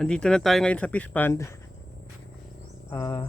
Andito na tayo ngayon sa fish pond. Ah,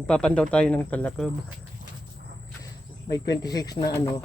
magpapandaw tayo ng talakob. May 26 na ano,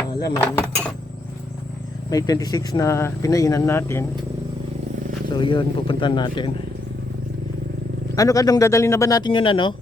ah, laman. May 26 na pinainan natin. So yun, pupuntahan natin. Ano ka dong dadali na ba natin yun ano?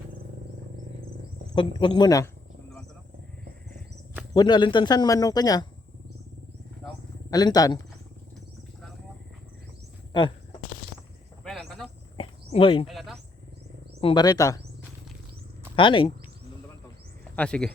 Wag, wag mo na. Wano alintan san man nung kanya? Alintan? Ah, Meron ka no? Ngayon. Ang bareta. To. Ah, sige.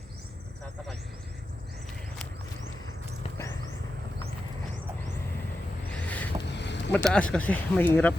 Mataas kasi, mahirap.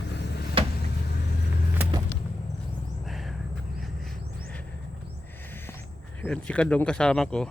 Yan si Kadong kasama ko.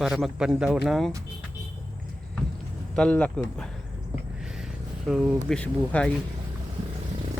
Para magpandaw ng talakob. So, bis buhay.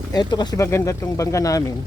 Ito kasi maganda tong bangka namin.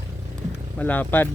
Malapad.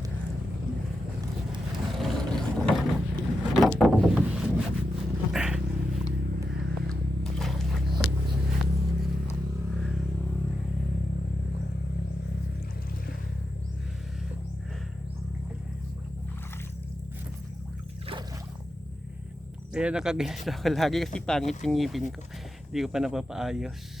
Kaya nakagilas ako lagi kasi pangit yung ngipin ko. Hindi ko pa napapaayos.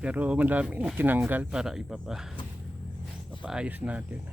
Pero madami yung tinanggal para ipapa papaayos natin.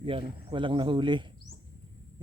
Yan, walang nahuli.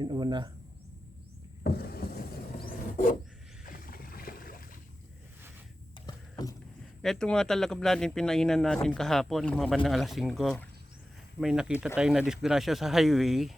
Yun una. Etong mga talakab natin pinainan natin kahapon mga bandang alas 5. May nakita tayong na disgrasya sa highway.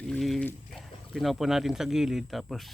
I, pinaupo natin sa gilid tapos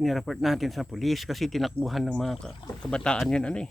inireport natin sa pulis kasi tinakbuhan ng mga ka- kabataan yun ano eh.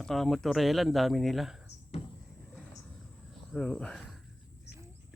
Nakamotorela, ang dami nila. So,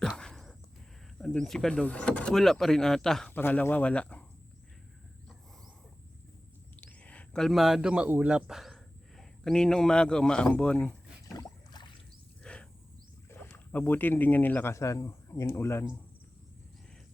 andun si Kadog. Wala pa rin ata. Pangalawa, wala. Kalmado, maulap. Kaninang umaga umaambon. Mabuti hindi niya nilakasan yung ulan.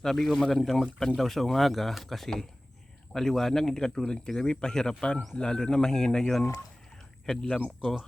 Sabi ko magandang magpandaw sa umaga kasi maliwanag hindi katulad kagabi pahirapan lalo na mahina yon headlamp ko.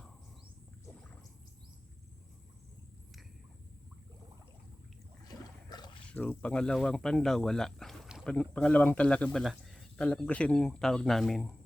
So pangalawang pandaw wala. Pan- pangalawang talakab pala. Talakab kasi tawag namin.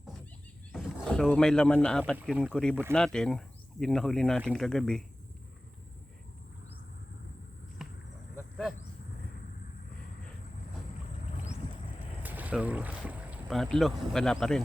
So may laman na apat yung kuribot natin. Yun nahuli natin kagabi. So pangatlo, wala pa rin.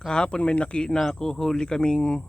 Kahapon may naki, nakuhuli kaming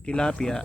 tilapia.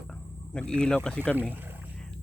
Nag-ilaw kasi kami.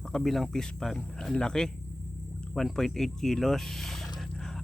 Kabilang pispan. Ang laki. 1.8 kilos.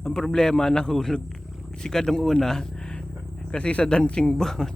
Ang problema, nahulog si Kadong una kasi sa dancing boat.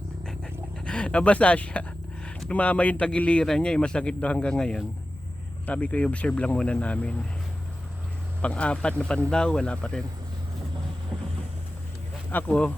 Nabasa siya. Tumama yung tagiliran niya, eh, masakit daw hanggang ngayon. Sabi ko, i-observe lang muna namin. Pang-apat na pandaw, wala pa rin. Ako,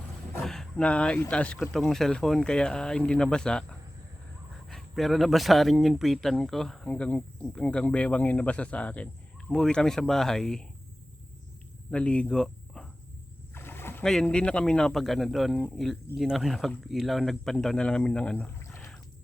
na itaas ko tong cellphone kaya ah, hindi nabasa. Pero nabasa rin yung pitan ko hanggang hanggang bewang yung nabasa sa akin. Umuwi kami sa bahay. Naligo. Ngayon, hindi na kami nakapag ano doon. Hindi na kami nakapag-ilaw. Nagpandaw na lang kami ng ano.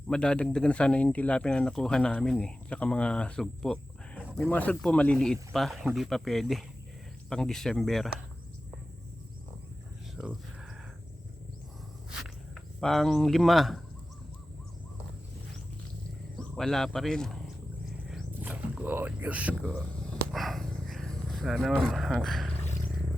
Madadagdagan sana yung tilapia na nakuha namin eh. Tsaka mga sugpo. May mga sugpo maliliit pa. Hindi pa pwede. Pang December. So, pang lima. Wala pa rin. Ako, Diyos ko. Sana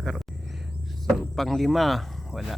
kar- So, pang lima. Wala.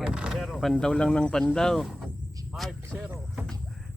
Yan. 5-0. Pandaw lang ng pandaw. 5-0.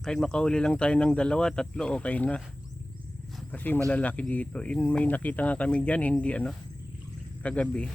Kahit makahuli lang tayo ng dalawa, tatlo, okay na. Kasi malalaki dito. In, may nakita nga kami dyan, hindi ano, kagabi.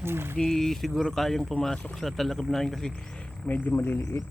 Hindi siguro kayang pumasok sa talakab namin kasi medyo maliliit.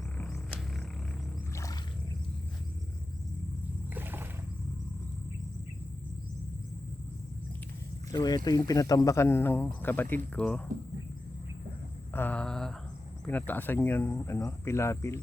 So ito yung pinatambakan ng kapatid ko. Ah, pinataasan yun ano, pilapil.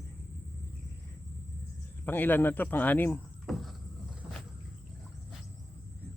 Pang ilan na to? Pang anim.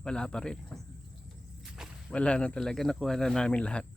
Wala pa rin. Wala na talaga. Nakuha na namin lahat.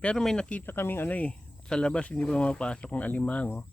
Pero may nakita kaming ano eh. Sa labas hindi pa mapasok ng alimango.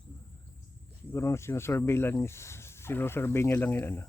Siguro sinusurveillance, sinusurvey niya lang yun ano.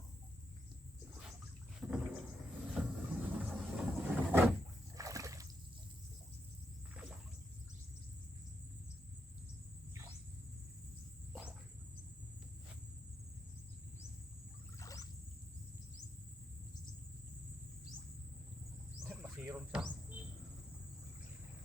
Masirong siya.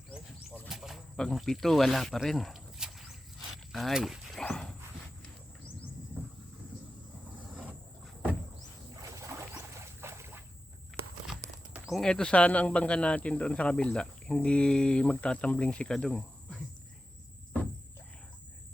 Oh, walang pa na. Pang pito, wala pa rin. Ay. Kung ito sana ang bangka natin doon sa kabila, hindi magtatambling si Kadong.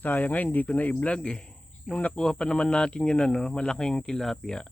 Sayang nga, hindi ko na i-vlog eh. Nung nakuha pa naman natin yun ano, malaking tilapia.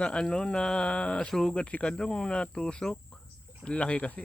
Na ano, na sugat si Kadong, na tusok. Laki kasi.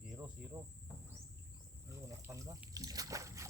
Zero, zero. Ay, wala pa na.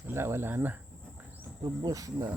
Wala, wala na. Ubus na.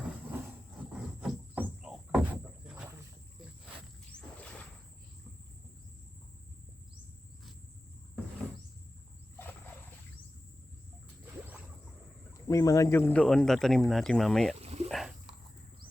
May mga jug doon, tatanim natin mamaya.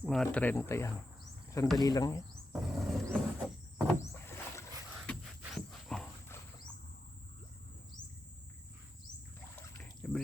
Mga 30 yan. Sandali lang yan.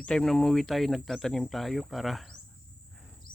Every time na umuwi tayo, nagtatanim tayo para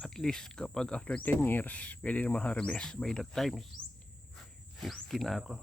at least kapag after 10 years, pwede na ma-harvest. By that time, 50 na ako.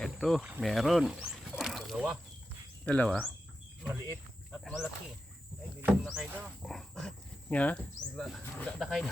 Ito, meron. Dalawa. Dalawa. Maliit at malaki. Ay, dilim na kayo na. Nga. Na kayo.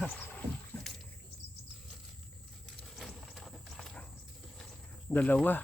Dalawa.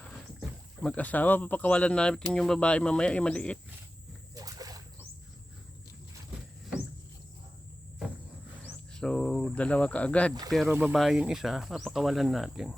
Mag-asawa, papakawalan natin yung babae mamaya, eh, maliit. So, dalawa kaagad. Pero babae yung isa, papakawalan natin.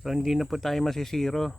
So, hindi na po tayo masisiro.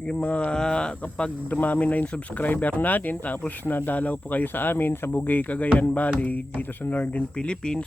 yung mga kapag dumami na yung subscriber natin tapos nadalaw po kayo sa amin sa Bugay, Cagayan Valley dito sa Northern Philippines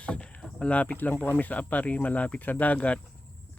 malapit lang po kami sa Apari malapit sa dagat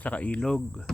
saka ilog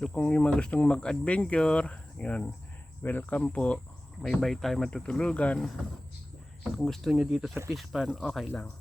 so kung yung mga gustong mag adventure yun welcome po may bay tayo matutulugan kung gusto nyo dito sa Pispan okay lang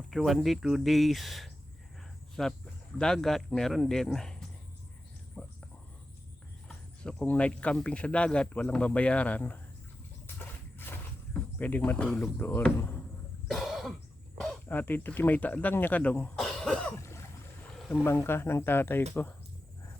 after one day, two days sa dagat meron din So kung night camping sa dagat, walang babayaran. Pwedeng matulog doon. At ito may taadang niya kadong. Ang bangka ng tatay ko.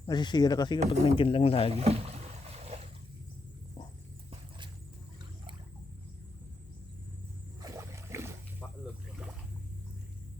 Masisira kasi kapag nandyan lang lagi.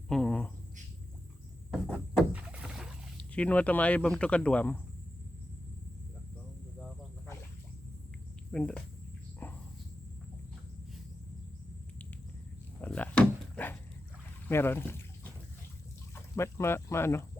Oo. Sino ata maayabam to. Ganda. Wala. Meron. Ba't ma, maano?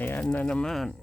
Ayan na naman.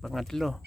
Pangatlo.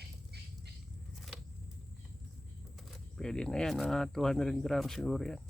Pwede na yan. Mga 200 grams siguro yan.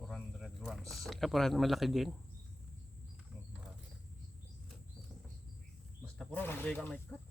400 grams. Ah, parang malaki din. Basta pura, magbigay ka may cut.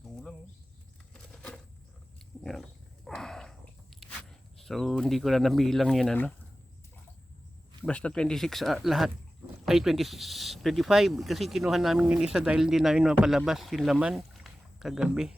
Tulang. oh. Yan. So, hindi ko na nabilang yan ano. Basta 26 ah, lahat. Ay, 20, 25. Kasi kinuha namin yung isa dahil hindi namin mapalabas yung laman kagabi.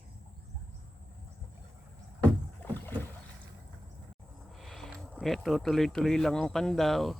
Eto, tuloy-tuloy lang ang pandaw.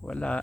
Wala.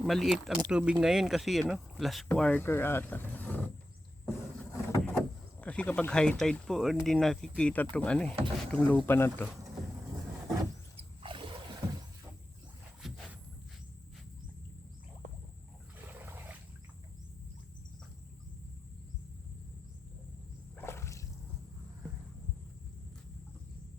maliit ang tubig ngayon kasi ano, last quarter ata. Kasi kapag high tide po, hindi nakikita tong ano eh, tong lupa na to.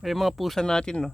Ay mga pusa natin no.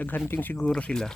Naghunting siguro sila.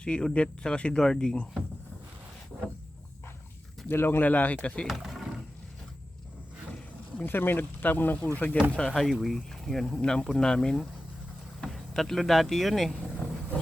Si Odette saka si Darding. Dalawang lalaki kasi eh. Minsan may nagtamo ng pusa dyan sa highway. Yun, naampun namin. Tatlo dati yun eh.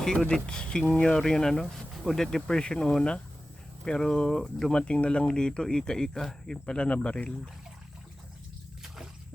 Si Odette Senior yun ano. Odette Depression una. Pero dumating na lang dito, ika-ika. Yun pala na baril.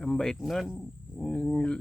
Ang bait nun.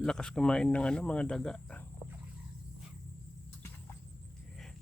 Lakas kumain ng ano, mga daga.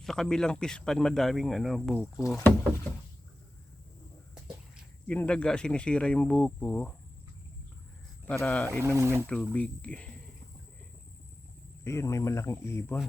Sa kabilang pispan madaming ano, buko. Yung daga sinisira yung buko para inom yung tubig. Ayun, may malaking ibon.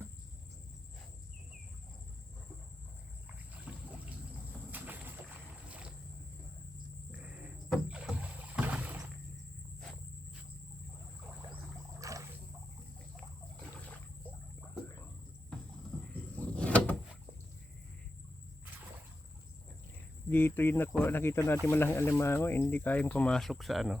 Dito yung nakuha, nakita natin malaking alimango hindi kayang pumasok sa ano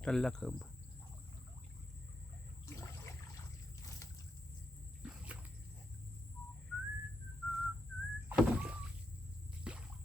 talakab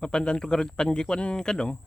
mapandan to garod panjikwan ka dong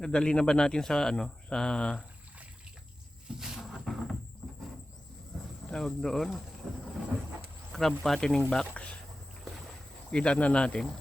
nadali na ba natin sa ano sa tawag doon? Crab fattening box. Idaan na natin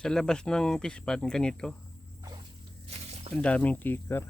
sa labas ng pispan ganito. Ang daming ticker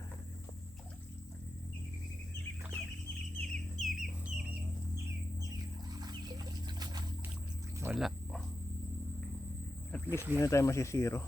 wala. At least di na tayo masisiro.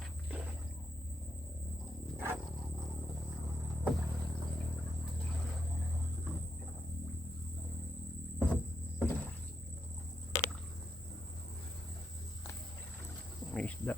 May isda.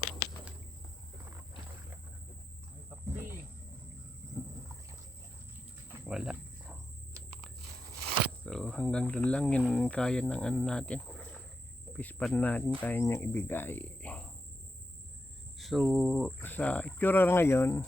Kapi. wala so hanggang doon lang yun ang kaya ng ano natin. Pispan natin kaya niyang ibigay. So sa itsura ngayon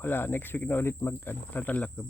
wala next week na ulit mag ano, tatalakab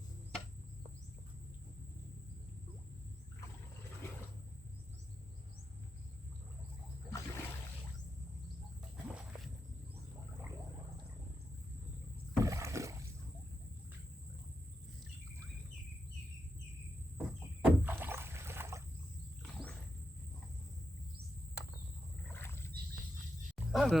So,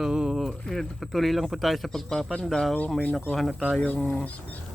yun, patuloy lang po tayo sa pagpapandaw. May nakuha na tayong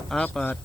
apat.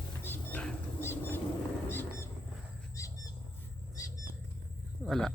Wala.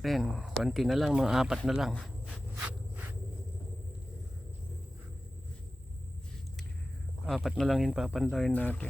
Then, konti na lang, mga apat na lang. Apat na lang yung papandawin natin.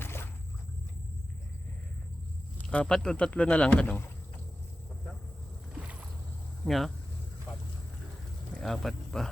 Apat o tatlo na lang kanong? Nga? May apat pa.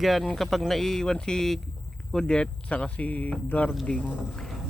Dyan kapag naiwan si Odette saka si Dording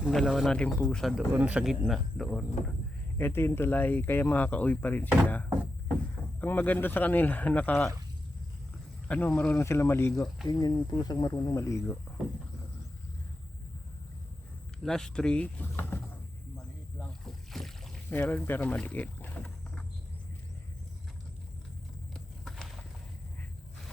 yung dalawa natin pusa doon sa gitna doon. Ito yung tulay kaya makakauwi pa rin sila. Ang maganda sa kanila naka ano marunong sila maligo. Yun yung pusang marunong maligo. Last three. Maliit lang. meron pero maliit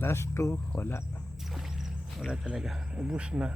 last two wala. Wala talaga. Ubus na.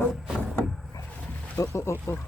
Oh oh oh oh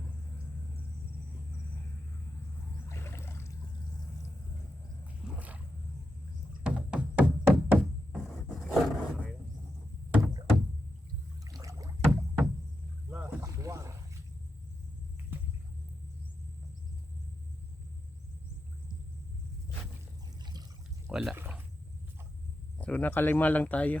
so nakalima lang tayo.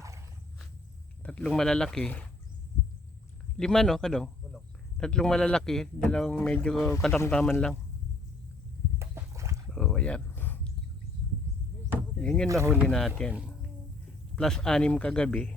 Tatlong malalaki. Lima no kadong? Tatlong malalaki dalawang medyo katamtaman lang. So ayan. Yun yung nahuli natin. Plus anim kagabi.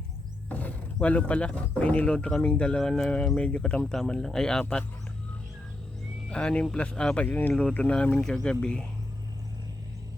Walo pala. May niloto kaming dalawa na medyo katamtaman lang. Ay apat. Anim plus apat yung niluto namin kagabi.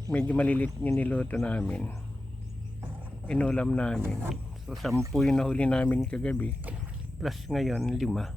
Medyo malilit yung niluto namin inulam namin. So sampu yung nahuli namin kagabi. Plus ngayon lima.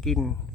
15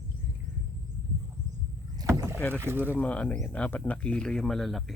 pero siguro mga ano yan apat na kilo yung malalaki.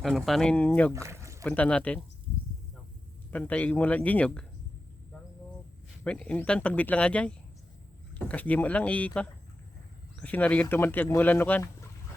Ano paano yung nyog? Punta natin? Pantay mo lang yung nyog? Ano? Wait, intan pagbit lang ajay. Kas di mo lang ika kasi narigad tumantiag mo lang nukan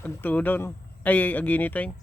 pag tudon ay agini tayo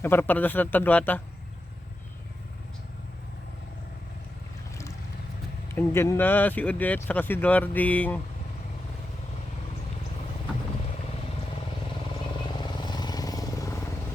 naparparada sa tadwata andyan na si Odette saka si Dording.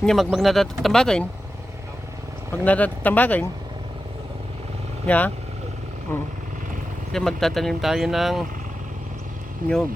Niya mag magnatatambakin pag natatambakin niya mm. Kasi magtatanim tayo ng nyog.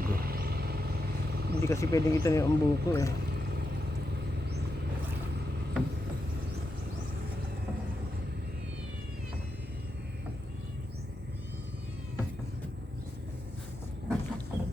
Hindi kasi pwedeng itanim ang buko eh.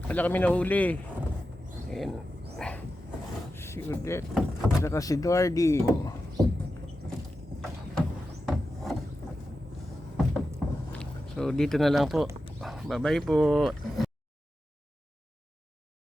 Wala kami nahuli. Ayan. si Odette. Saka si Duardi so dito na lang po. Bye bye po